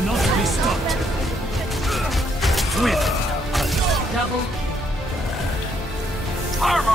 cannot be stopped. With double armor.